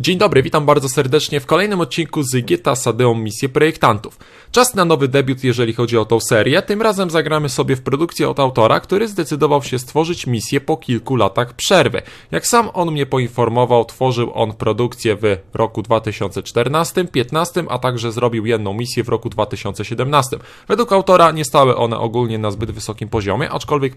Dzień dobry, witam bardzo serdecznie w kolejnym odcinku z GTA Sadeą Misję Projektantów. Czas na nowy debiut, jeżeli chodzi o tą serię. Tym razem zagramy sobie w produkcję od autora, który zdecydował się stworzyć misję po kilku latach przerwy. Jak sam on mnie poinformował, tworzył on produkcję w roku 2014, 15, a także zrobił jedną misję w roku 2017. Według autora nie stały one ogólnie na zbyt wysokim poziomie, aczkolwiek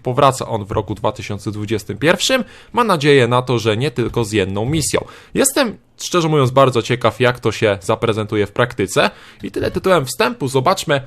powraca on w roku 2021. Ma nadzieję na to, że nie tylko z jedną misją. Jestem szczerze mówiąc bardzo ciekaw, jak to się zaprezentuje w praktyce. I tyle tytułem wstępu. Zobaczmy,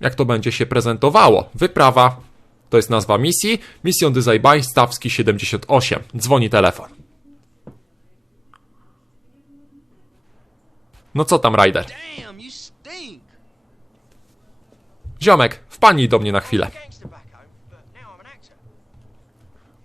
jak to będzie się prezentowało. Wyprawa to jest nazwa misji. Mission Design by Stawski 78. Dzwoni telefon. No co tam, Ryder? Ziomek, wpadnij do mnie na chwilę.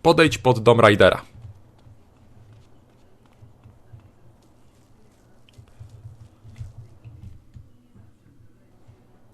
Podejdź pod dom Rydera.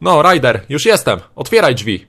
No, Ryder, już jestem. Otwieraj drzwi.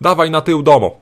Dawaj na tył domu.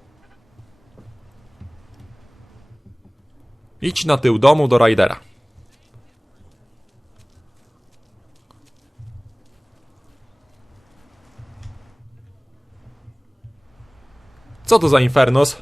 Idź na tył domu do Rydera. Co to za Infernus?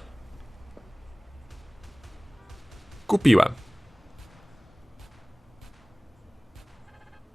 Kupiłem.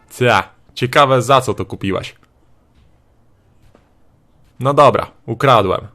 Cia, ciekawe za co to kupiłeś. No dobra, ukradłem.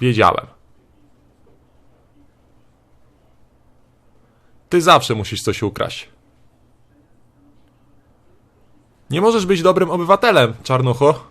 Wiedziałem. Ty zawsze musisz coś ukraść. Nie możesz być dobrym obywatelem, czarnucho.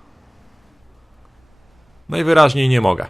Najwyraźniej nie mogę.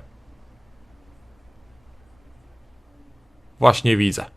Właśnie widzę.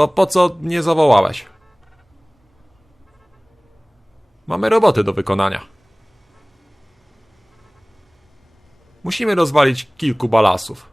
To po co mnie zawołałeś? Mamy roboty do wykonania. Musimy rozwalić kilku balasów.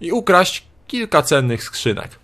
I ukraść kilka cennych skrzynek.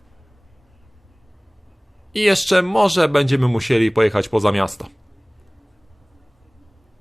I jeszcze może będziemy musieli pojechać poza miasto.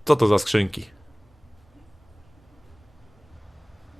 Co to za skrzynki?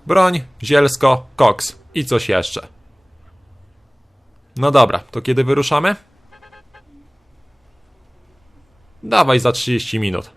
Broń, zielsko, koks i coś jeszcze. No dobra, to kiedy wyruszamy? Dawaj za 30 minut.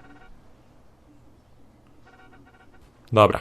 Dobra.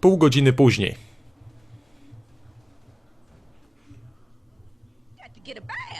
Pół godziny później.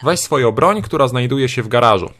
Weź swoją broń, która znajduje się w garażu.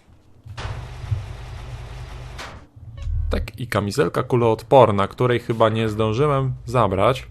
Tak i kamizelka kuloodporna, której chyba nie zdążyłem zabrać.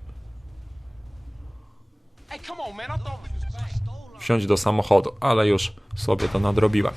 Wsiąść do samochodu, ale już sobie to nadrobiłem.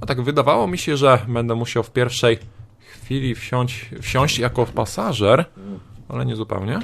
A tak wydawało mi się, że będę musiał w pierwszej chwili wsiąść, wsiąść jako pasażer, ale nie zupełnie.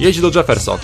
Jedź do Jefferson.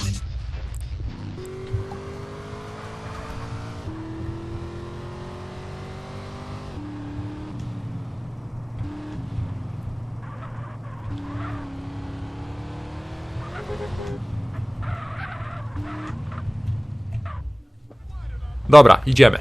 Dobra, idziemy.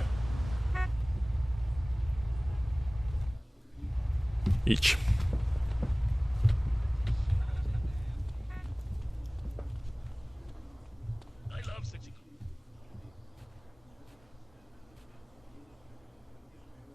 Idź.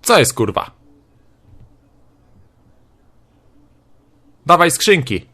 Co jest kurwa? Dawaj skrzynki.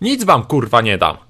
Nic wam kurwa nie dam.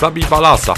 Zabij balasa.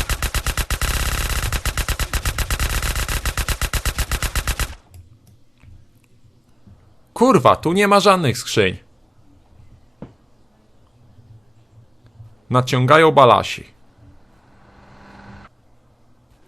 Kurwa, tu nie ma żadnych skrzyń. Naciągają balasi.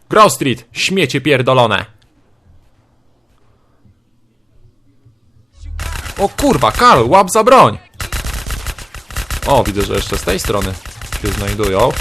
Grove Street, śmiecie pierdolone. O kurwa, Karl, łap za broń. O, widzę, że jeszcze z tej strony się znajdują.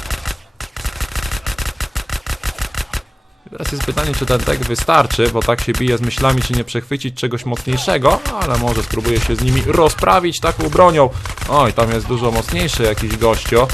Teraz jest pytanie, czy ten tek wystarczy, bo tak się bije z myślami, czy nie przechwycić czegoś mocniejszego, ale może spróbuję się z nimi rozprawić taką bronią. Oj, tam jest dużo mocniejszy jakiś gościu.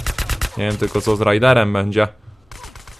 Nie wiem tylko co z Riderem będzie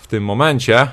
w tym momencie,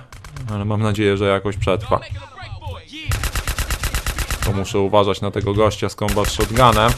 ale mam nadzieję, że jakoś przetrwa. To muszę uważać na tego gościa z combat shotgunem.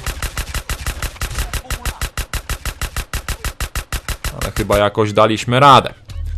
Ale chyba jakoś daliśmy radę.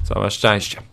Całe szczęście.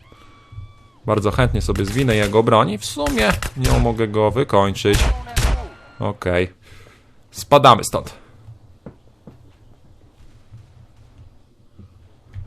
Bardzo chętnie sobie zwinę jego broń i w sumie nie mogę go wykończyć. Okej. Spadamy stąd.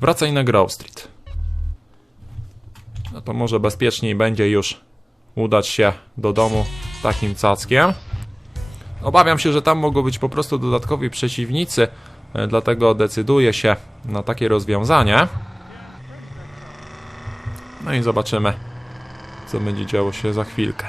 Wracaj na Grove Street. No to może bezpieczniej będzie już udać się do domu takim cackiem. Obawiam się, że tam mogą być po prostu dodatkowi przeciwnicy, e, dlatego decyduję się na takie rozwiązanie. No i zobaczymy, co będzie działo się za chwilkę.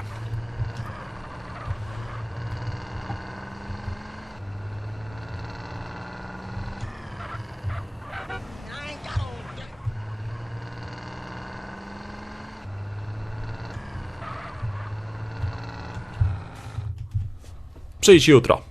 Przyjdź jutro.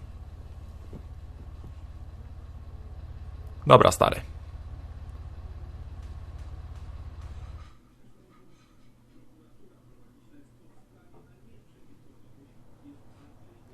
Dobra, stary.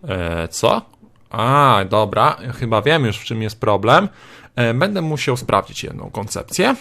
E, co? A, dobra, chyba wiem już w czym jest problem. E, będę musiał sprawdzić jedną koncepcję.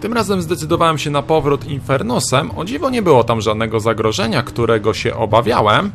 Tym razem zdecydowałem się na powrót Infernosem. O dziwo nie było tam żadnego zagrożenia, którego się obawiałem.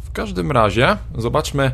W każdym razie, zobaczmy,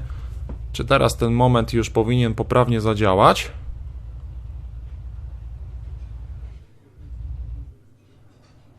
czy teraz ten moment już powinien poprawnie zadziałać.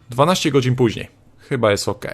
Dwanaście godzin później. Chyba jest ok.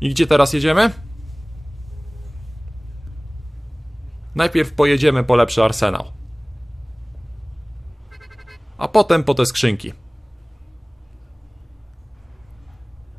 I gdzie teraz jedziemy? Najpierw pojedziemy po lepszy arsenał. A potem po te skrzynki.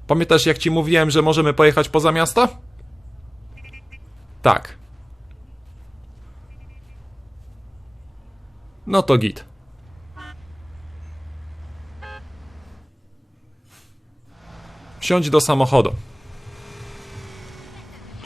Pamiętasz jak ci mówiłem, że możemy pojechać poza miasto? Tak. No to git. Wsiądź do samochodu.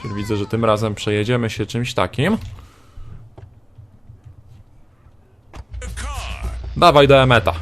Czyli widzę, że tym razem przejedziemy się czymś takim. Dawaj do Emeta.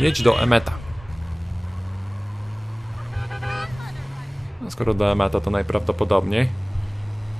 Jedź do Emeta. Skoro do Emeta, to najprawdopodobniej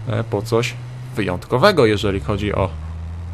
e, po coś wyjątkowego, jeżeli chodzi o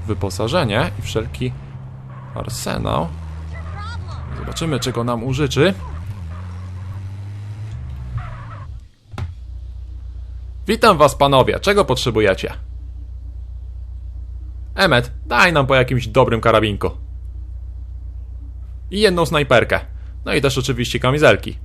wyposażenie i wszelki arsenał. Zobaczymy, czego nam użyczy. Witam was, panowie. Czego potrzebujecie? Emmet, daj nam po jakimś dobrym karabinku. I jedną snajperkę. No i też oczywiście kamizelki.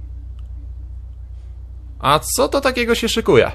A co to takiego się szykuje?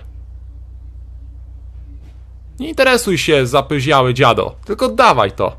Nie interesuj się, zapyziały dziado. Tylko dawaj to.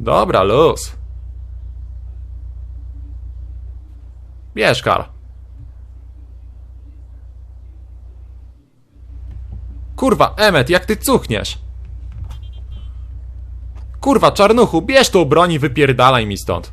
Dobra, luz. Bierz, Karl. Kurwa, Emmet, jak ty cuchniesz? Kurwa, czarnuchu, bierz tą broń i wypierdalaj mi stąd.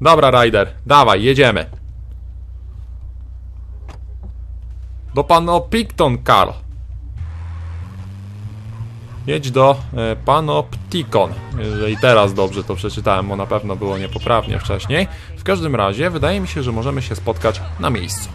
Dobra, Ryder, dawaj, jedziemy. Do Panopticon, Karl. Jedź do e, Panopticon. Jeżeli teraz dobrze to przeczytałem, bo na pewno było niepoprawnie wcześniej. W każdym razie, wydaje mi się, że możemy się spotkać na miejscu.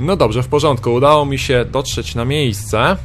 No dobrze, w porządku. Udało mi się dotrzeć na miejsce.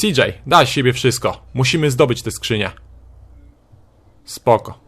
CJ, daj siebie wszystko. Musimy zdobyć tę skrzynię. Spoko.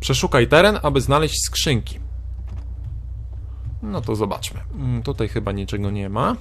Przeszukaj teren, aby znaleźć skrzynki. No to zobaczmy. Mm, Tutaj chyba niczego nie ma.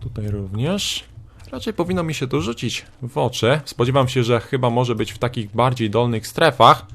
Tutaj również. Raczej powinno mi się to rzucić w oczy. Spodziewam się, że chyba może być w takich bardziej dolnych strefach.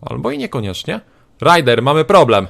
Albo i niekoniecznie. Ryder, mamy problem.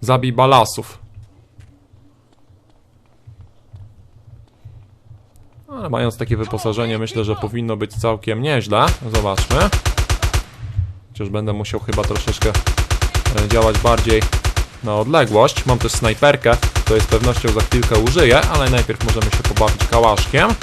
Zabij balasów. Ale mając takie wyposażenie, myślę, że powinno być całkiem nieźle. Zobaczmy. Chociaż będę musiał chyba troszeczkę e, działać bardziej na odległość. Mam też snajperkę, jest z pewnością za chwilkę użyję, ale najpierw możemy się pobawić kałaszkiem.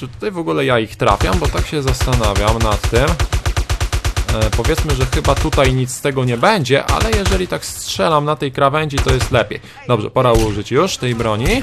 Czy tutaj w ogóle ja ich trafiam? Bo tak się zastanawiam nad tym. E, powiedzmy, że chyba tutaj nic z tego nie będzie, ale jeżeli tak strzelam na tej krawędzi, to jest lepiej. Dobrze, pora użyć już tej broni.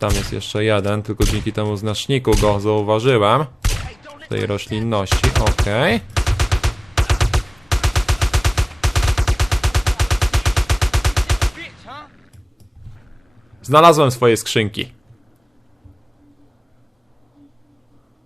Tam jest jeszcze jeden, tylko dzięki temu znaczniku go zauważyłem. Tej roślinności, okej. Huh? Znalazłem swoje skrzynki.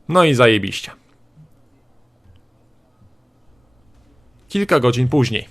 No i zajebiście. Kilka godzin później.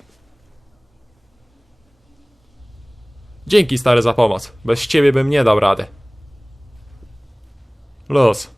Dzięki stary za pomoc. Bez ciebie bym nie dał rady. Los.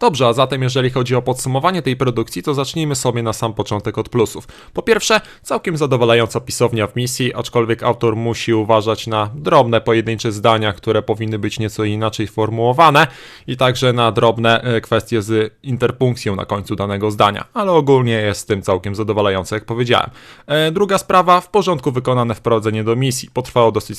Dobrze, a zatem jeżeli chodzi o podsumowanie tej produkcji, to zacznijmy sobie na sam początek od plusów. Po pierwsze, całkiem zadowalająca pisownia w misji, aczkolwiek autor musi uważać na drobne pojedyncze zdania, które powinny być nieco inaczej formułowane i także na drobne e, kwestie z interpunkcją na końcu danego zdania, ale ogólnie jest z tym całkiem zadowalające, jak powiedziałem. E, druga sprawa, w porządku wykonane wprowadzenie do misji. Potrwało dosyć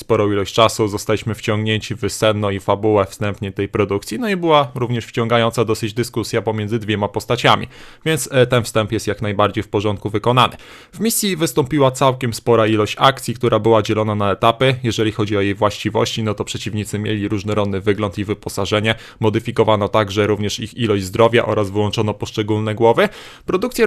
sporą ilość czasu, zostaliśmy wciągnięci w sedno i fabułę wstępnie tej produkcji, no i była również wciągająca dosyć dyskusja pomiędzy dwiema postaciami, więc e, ten wstęp jest jak najbardziej w porządku wykonany. W misji wystąpiła całkiem spora ilość akcji, która była dzielona na etapy. Jeżeli chodzi o jej właściwości, no to przeciwnicy mieli różnorodny wygląd i wyposażenie. Modyfikowano także również ich ilość zdrowia oraz wyłączono poszczególne głowy. Produkcja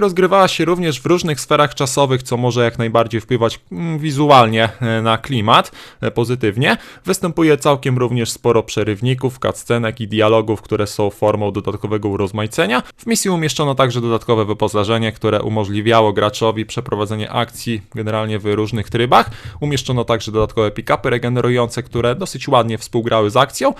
rozgrywała się również w różnych sferach czasowych, co może jak najbardziej wpływać mm, wizualnie e, na klimat e, pozytywnie. Występuje całkiem również sporo przerywników, cutscenek i dialogów, które są formą dodatkowego urozmaicenia. W misji umieszczono także dodatkowe wyposażenie, które umożliwiało graczowi przeprowadzenie akcji generalnie w różnych trybach. Umieszczono także dodatkowe pick-upy regenerujące, które dosyć ładnie współgrały z akcją.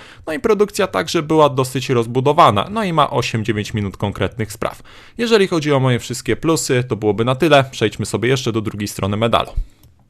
No i produkcja także była dosyć rozbudowana, no i ma 8-9 minut konkretnych spraw. Jeżeli chodzi o moje wszystkie plusy, to byłoby na tyle. Przejdźmy sobie jeszcze do drugiej strony medalu.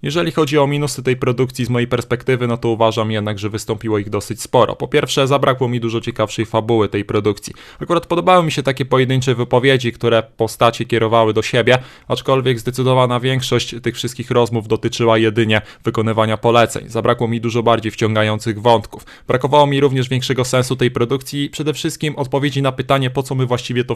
Jeżeli chodzi o minusy tej produkcji z mojej perspektywy, no to uważam jednak, że wystąpiło ich dosyć sporo. Po pierwsze, zabrakło mi dużo ciekawszej fabuły tej produkcji. Akurat podobały mi się takie pojedyncze wypowiedzi, które postacie kierowały do siebie, aczkolwiek zdecydowana większość tych wszystkich rozmów dotyczyła jedynie wykonywania poleceń. Zabrakło mi dużo bardziej wciągających wątków. Brakowało mi również większego sensu tej produkcji i przede wszystkim odpowiedzi na pytanie, po co my właściwie to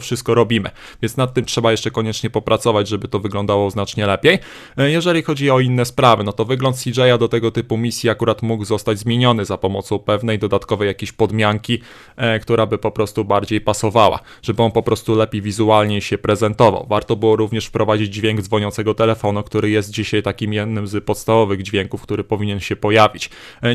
wszystko robimy. Więc nad tym trzeba jeszcze koniecznie popracować, żeby to wyglądało znacznie lepiej. E, Jeżeli chodzi o inne sprawy, no to wygląd CJ'a do tego typu misji akurat mógł zostać zmieniony za pomocą pewnej dodatkowej jakiejś podmianki, e, która by po prostu bardziej pasowała, żeby on po prostu lepiej wizualnie się prezentował. Warto było również wprowadzić dźwięk dzwoniącego telefonu, który jest dzisiaj takim jednym z podstawowych dźwięków, który powinien się pojawić. E,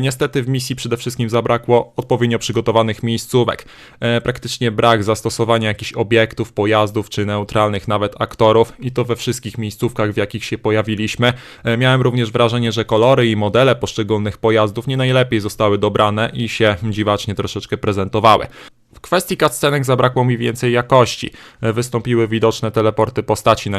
niestety w misji przede wszystkim zabrakło odpowiednio przygotowanych miejscówek. E, praktycznie brak zastosowania jakichś obiektów, pojazdów czy neutralnych nawet aktorów i to we wszystkich miejscówkach, w jakich się pojawiliśmy. E, miałem również wrażenie, że kolory i modele poszczególnych pojazdów nie najlepiej zostały dobrane i się dziwacznie troszeczkę prezentowały. W kwestii cutscenek zabrakło mi więcej jakości. E, Wystąpiły widoczne teleporty postaci na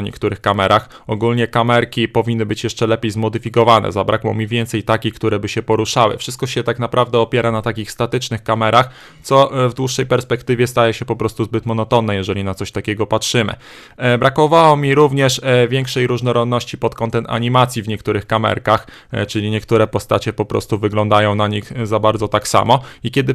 niektórych kamerach. Ogólnie kamerki powinny być jeszcze lepiej zmodyfikowane. Zabrakło mi więcej takich, które by się poruszały. Wszystko się tak naprawdę opiera na takich statycznych kamerach, co e, w dłuższej perspektywie staje się po prostu zbyt monotonne, jeżeli na coś takiego patrzymy. E, Brakowało mi również większej różnorodności pod kątem animacji w niektórych kamerkach, czyli niektóre postacie po prostu wyglądają na nich za bardzo tak samo. I kiedy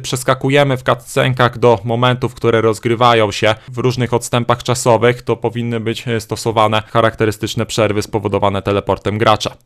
przeskakujemy w cutscenkach do momentów, które rozgrywają się w różnych odstępach czasowych, to powinny być e, stosowane charakterystyczne przerwy spowodowane teleportem gracza.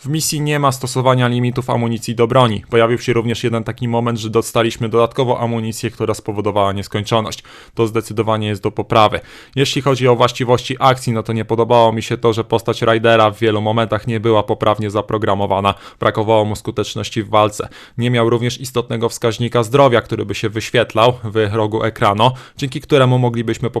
W misji nie ma stosowania limitów amunicji do broni. Pojawił się również jeden taki moment, że dostaliśmy dodatkowo amunicję, która spowodowała nieskończoność. To zdecydowanie jest do poprawy. Jeśli chodzi o właściwości akcji, no to nie podobało mi się to, że postać Raidera w wielu momentach nie była poprawnie zaprogramowana. Brakowało mu skuteczności w walce. Nie miał również istotnego wskaźnika zdrowia, który by się wyświetlał w rogu ekranu, dzięki któremu moglibyśmy po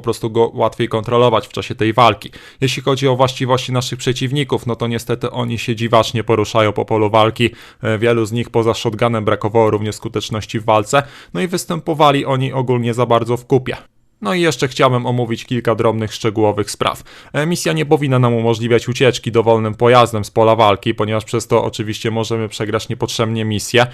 prostu go łatwiej kontrolować w czasie tej walki. Jeśli chodzi o właściwości naszych przeciwników, no to niestety oni się dziwacznie strasznie poruszają po polu walki. E, Wielu z nich poza shotgunem brakowało również skuteczności w walce, no i występowali oni ogólnie za bardzo w kupie. No i jeszcze chciałbym omówić kilka drobnych, szczegółowych spraw. E, Misja nie powinna nam umożliwiać ucieczki dowolnym pojazdem z pola walki, ponieważ przez to oczywiście możemy przegrać niepotrzebnie misję.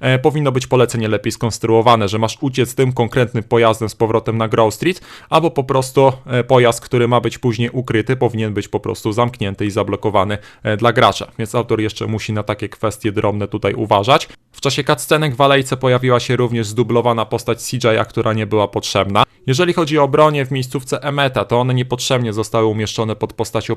E, Powinno być polecenie lepiej skonstruowane, że masz uciec tym konkretnym pojazdem z powrotem na Grove Street, albo po prostu e, pojazd, który ma być później ukryty, powinien być po prostu zamknięty i zablokowany e, dla gracza. Więc autor jeszcze musi na takie kwestie drobne tutaj uważać. W czasie cutscenek w alejce pojawiła się również zdublowana postać CJ'a, która nie była potrzebna. Jeżeli chodzi o bronie w miejscówce Emeta, to one niepotrzebnie zostały umieszczone pod postacią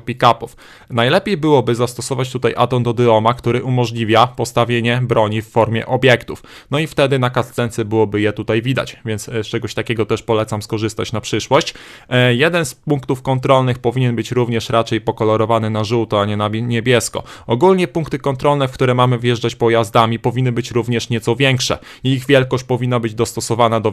pick-upów. Najlepiej byłoby zastosować tutaj addon do Dyoma, który umożliwia postawienie broni w formie obiektów. No i wtedy na cutscence byłoby je tutaj widać, więc e, z czegoś takiego też polecam skorzystać na przyszłość. E, Jeden z punktów kontrolnych powinien być również raczej pokolorowany na żółto, a nie na niebiesko. Ogólnie punkty kontrolne, w które mamy wjeżdżać pojazdami, powinny być również nieco większe ich wielkość powinna być dostosowana do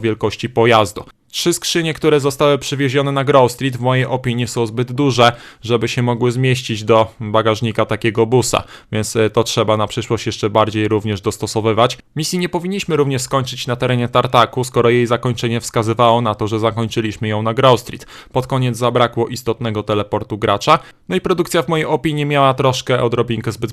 wielkości pojazdu. Trzy skrzynie, które zostały przywiezione na Grove Street, w mojej opinii są zbyt duże, żeby się mogły zmieścić do bagażnika takiego busa, więc e, to trzeba na przyszłość jeszcze bardziej również dostosowywać. Misji nie powinniśmy również skończyć na terenie Tartaku, skoro jej zakończenie wskazywało na to, że zakończyliśmy ją na Grove Street. Pod koniec zabrakło istotnego teleportu gracza, no i produkcja w mojej opinii miała troszkę odrobinkę zbyt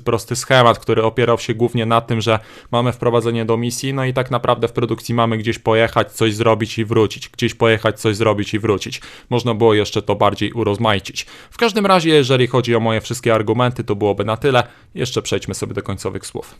prosty schemat, który opierał się głównie na tym, że mamy wprowadzenie do misji, no i tak naprawdę w produkcji mamy gdzieś pojechać, coś zrobić i wrócić, gdzieś pojechać, coś zrobić i wrócić. Można było jeszcze to bardziej urozmaicić. W każdym razie, jeżeli chodzi o moje wszystkie argumenty, to byłoby na tyle. Jeszcze przejdźmy sobie do końcowych słów.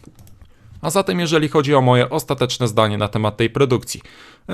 A zatem, jeżeli chodzi o moje ostateczne zdanie na temat tej produkcji,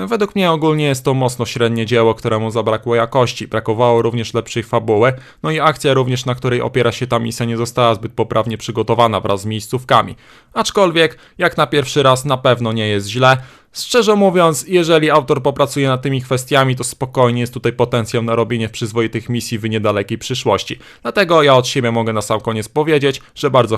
według mnie ogólnie jest to mocno średnie dzieło, któremu zabrakło jakości, brakowało również lepszej fabuły, no i akcja również, na której opiera się ta misja, nie została zbyt poprawnie przygotowana wraz z miejscówkami. Aczkolwiek, jak na pierwszy raz, na pewno nie jest źle. Szczerze mówiąc, jeżeli autor popracuje nad tymi kwestiami, to spokojnie jest tutaj potencjał na robienie przyzwoitych misji w niedalekiej przyszłości. Dlatego ja od siebie mogę na sam koniec powiedzieć, że bardzo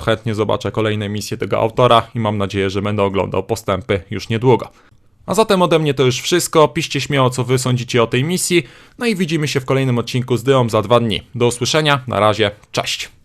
chętnie zobaczę kolejne misje tego autora i mam nadzieję, że będę oglądał postępy już niedługo. A zatem ode mnie to już wszystko. Piszcie śmiało, co wy sądzicie o tej misji. No i widzimy się w kolejnym odcinku z Dyą za dwa dni. Do usłyszenia, na razie, cześć.